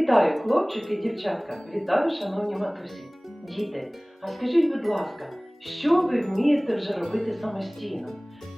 Вітаю, хлопчики дівчатка! Вітаю, шановні матусі! Діти, а скажіть, будь ласка, що ви вмієте вже робити самостійно?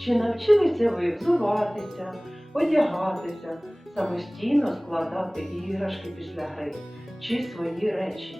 Чи навчилися ви взуватися, одягатися, самостійно складати іграшки після гри чи свої речі?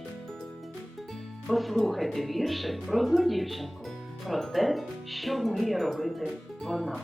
Послухайте віршик про одну дівчинку, про те, що вміє робити вона.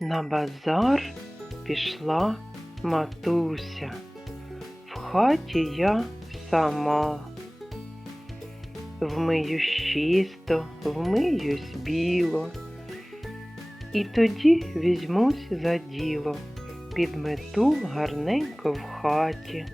На базар пішла матуся. В хаті я сама. Вмиюсь чисто, вмиюсь біло. І тоді візьмусь за діло, підмету гарненько в хаті,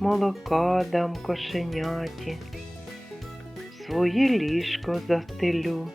молока дам кошеняті, своє ліжко застелю.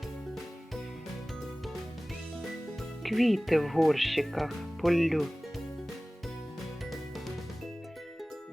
Квіти в горщиках полю.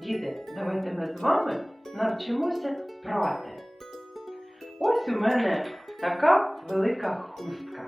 Діти, давайте ми з вами навчимося прати. Ось у мене така велика хустка.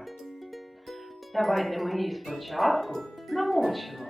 Давайте ми її спочатку намочимо.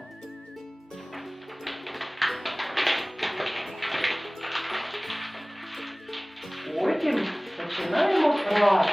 Потім починаємо прати.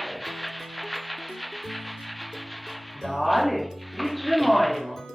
Далі віджимаємо.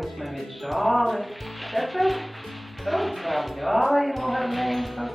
Ось ми віджали. Тепер розправляємо гарненько.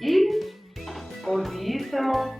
І повісимо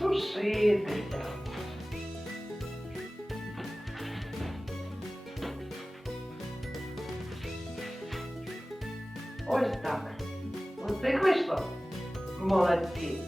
сушитися. Ось так. Ось так вийшло. Молодці.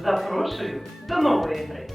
Запрошую до нової гри.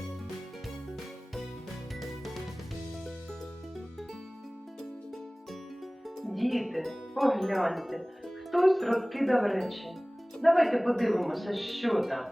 Діти, погляньте, хтось розкидав речі. Давайте подивимося, що там.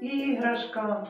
Іграшка,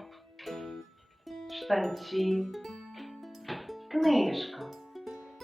штанці, книжка.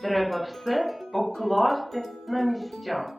Треба все покласти на місця.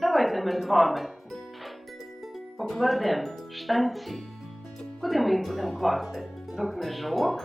Давайте ми з вами покладемо штанці. Куди ми їх будемо класти? До книжок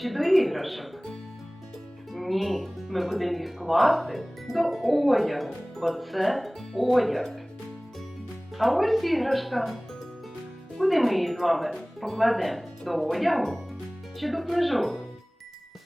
чи до іграшок? Ні, ми будемо їх класти до одягу, бо це одяг. А ось іграшка. Куди ми її з вами покладемо? До одягу чи до книжок?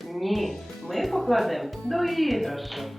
Ні, ми покладемо до іграшок.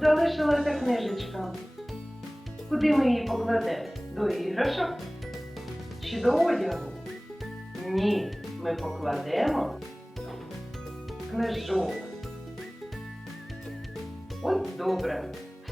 Залишилася книжечка. Куди ми її покладемо? До іграшок чи до одягу? Ні, ми покладемо книжок. От добре.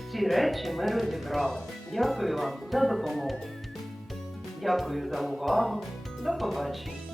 Всі речі ми розібрали. Дякую вам за допомогу. Дякую за увагу. До побачення.